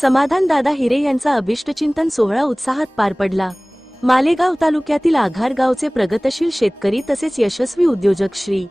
समाधान दादा हिरे यांचा अभिष्टचिंतन सोहळा उत्साहात पार पडला. मालेगाव तालुक्यातील आघार गावचे प्रगतशील शेतकरी तसेच यशस्वी उद्योजक श्री.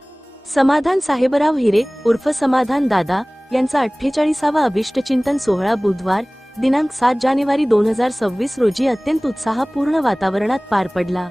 समाधान साहेबराव हिरे उर्फ समाधान दादा यांचा अठ्ठेचाळीसावा अभिष्टचिंतन सोहळा बुधवार दिनांक सात जानेवारी दोन हजार सव्वीस रोजी अत्यंत उत्साहपूर्ण वातावरणात पार पडला.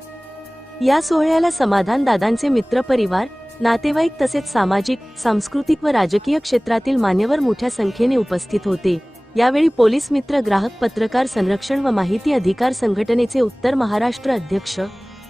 या सोहळ्याला समाधान दादांचे मित्रपरिवार नातेवाईक तसेच सामाजिक सांस्कृतिक व राजकीय क्षेत्रातील मान्यवर मोठ्या संख्येने उपस्थित होते. यावेळी पोलीस मित्र ग्राहक पत्रकार संरक्षण व माहिती अधिकार संघटनेचे उत्तर महाराष्ट्र अध्यक्ष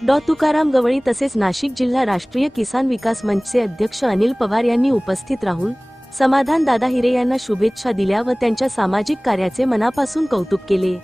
डॉ. तुकाराम गवळी तसेच नाशिक जिल्हा राष्ट्रीय किसान विकास मंचचे अध्यक्ष अनिल पवार यांनी उपस्थित राहून समाधान दादा हिरे यांना शुभेच्छा दिल्या व त्यांच्या सामाजिक कार्याचे मनापासून कौतुक केले.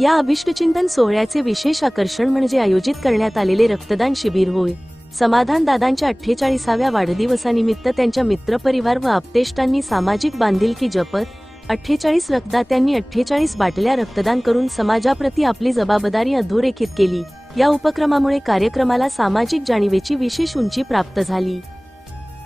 या अभिष्टचिंतन सोहळ्याचे विशेष आकर्षण म्हणजे आयोजित करण्यात आलेले रक्तदान शिबिर होय. समाधान दादांच्या अठ्ठेचाळीसाव्या वाढदिवसानिमित्त त्यांच्या मित्रपरिवार व आपतेष्टांनी सामाजिक बांधिलकी जपत अठ्ठेचाळीस रक्तदात्यांनी अठ्ठेचाळीस बाटल्या रक्तदान करून समाजाप्रती आपली जबाबदारी अधोरेखित केली. या उपक्रमामुळे कार्यक्रमाला सामाजिक जाणीवेची विशेष उंची प्राप्त झाली.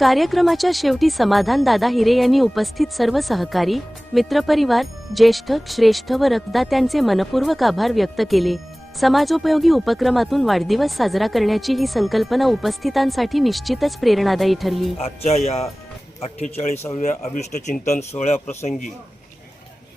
कार्यक्रमाच्या शेवटी समाधान दादा हिरे यांनी उपस्थित सर्व सहकारी मित्रपरिवार ज्येष्ठ श्रेष्ठ व रक्तदात्यांचे मनपूर्वक आभार व्यक्त केले. समाजोपयोगी उपक्रमातून वाढदिवस साजरा करण्याची ही संकल्पना उपस्थितांसाठी निश्चितच प्रेरणादायी ठरली. आजच्या या अठ्ठेचाळीसाव्या अभिष्टचिंतन सोहळ्याप्रसंगी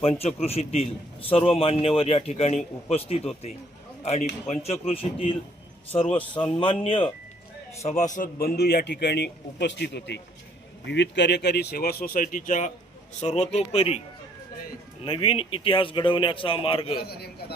पंचकृषीतील सर्व मान्यवर या ठिकाणी उपस्थित होते आणि पंचकृषीतील सर्व सन्मान्य सभासद बंधू या ठिकाणी उपस्थित होते. विविध कार्यकारी सेवा सोसायटीच्या सर्वतोपरी नवीन इतिहास घडवण्याचा मार्ग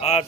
आज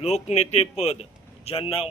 लोकनेतेपद ज्यांना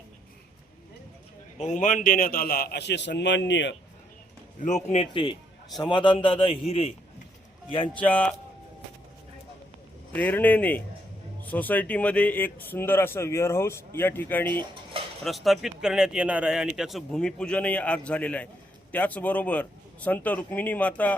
बहुमान देण्यात आला असे सन्माननीय लोकनेते समाधानदादा हिरे यांच्या प्रेरणेने सोसायटीमध्ये एक सुंदर असं वेअरहाऊस या ठिकाणी प्रस्थापित करण्यात येणार आहे आणि त्याचं भूमिपूजनही आज झालेलं आहे. त्याचबरोबर संत रुक्मिणी माता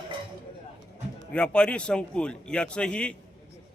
व्यापारी संकुल याचंही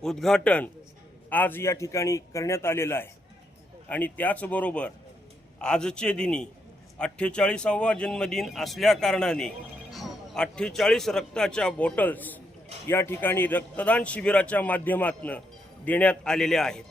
उद्घाटन आज या ठिकाणी करण्यात आलेलं आहे. आणि त्याचबरोबर आजचे दिनी अठ्ठेचाळीसावा जन्मदिन असल्या कारणाने अठ्ठेचाळीस रक्ताच्या बॉटल्स या ठिकाणी रक्तदान शिबिराच्या माध्यमातून देण्यात आलेल्या आहेत.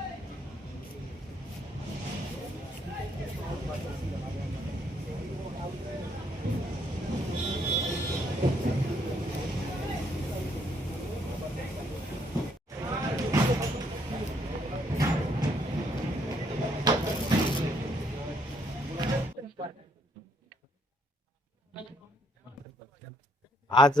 आज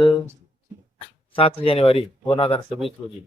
सात जानेवारी दोन हजार सव्वीस रोजी.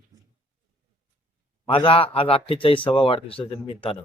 माझा आज अठ्ठेचाळीसावा वाढदिवसाच्या निमित्तानं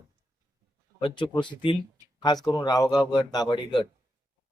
पंचकृषीतील खास करून रावगाव गट दाभाडी गट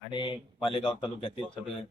आणि मालेगाव तालुक्यातील सगळे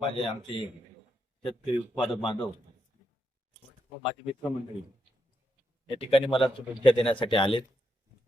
माझे आमचे शेतकरी उत्पादक बांधव माझे मित्रमंडळी या ठिकाणी मला शुभेच्छा देण्यासाठी आलेत.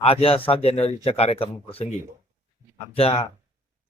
आज या सात जानेवारीच्या कार्यक्रमाप्रसंगी आमच्या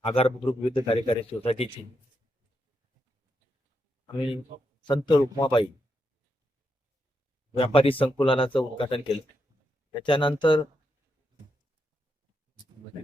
आगार बुद्रुक विविध कार्यकारी सोसायटीची आम्ही संत रुक्माबाई व्यापारी संकुलाचं उद्घाटन केलं. त्याच्यानंतर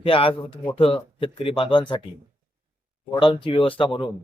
ते आज मोठं शेतकरी बांधवांसाठी गोडाऊनची व्यवस्था म्हणून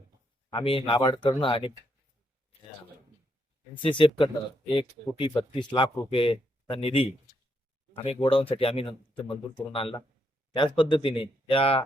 आम्ही नाबार्ड करणं आणि एनसीसीएफ करणं एक कोटी बत्तीस लाख रुपयेचा निधी आम्ही गोडाऊनसाठी आम्ही नंतर मंजूर करून आणला. त्याच पद्धतीने त्या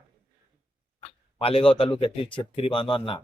मालेगाव तालुक्यातील शेतकरी बांधवांना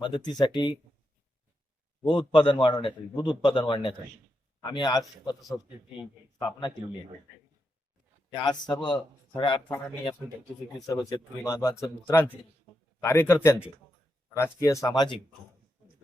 मदतीसाठी गो उत्पादन वाढवण्यासाठी दूध उत्पादन वाढण्यासाठी आम्ही आज पतसंस्थेची स्थापना केलेली आहे. त्या आज सर्व खऱ्या अर्थाने या सर्व शेतकरी बांधवांचं मित्रांचे कार्यकर्त्यांचे राजकीय सामाजिक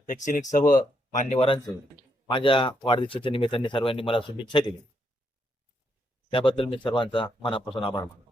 शैक्षणिक सर्व मान्यवरांचं माझ्या वाढदिवसाच्या निमित्ताने सर्वांनी मला शुभेच्छा दिल्या. त्याबद्दल मी सर्वांचा मनापासून आभार मानतो.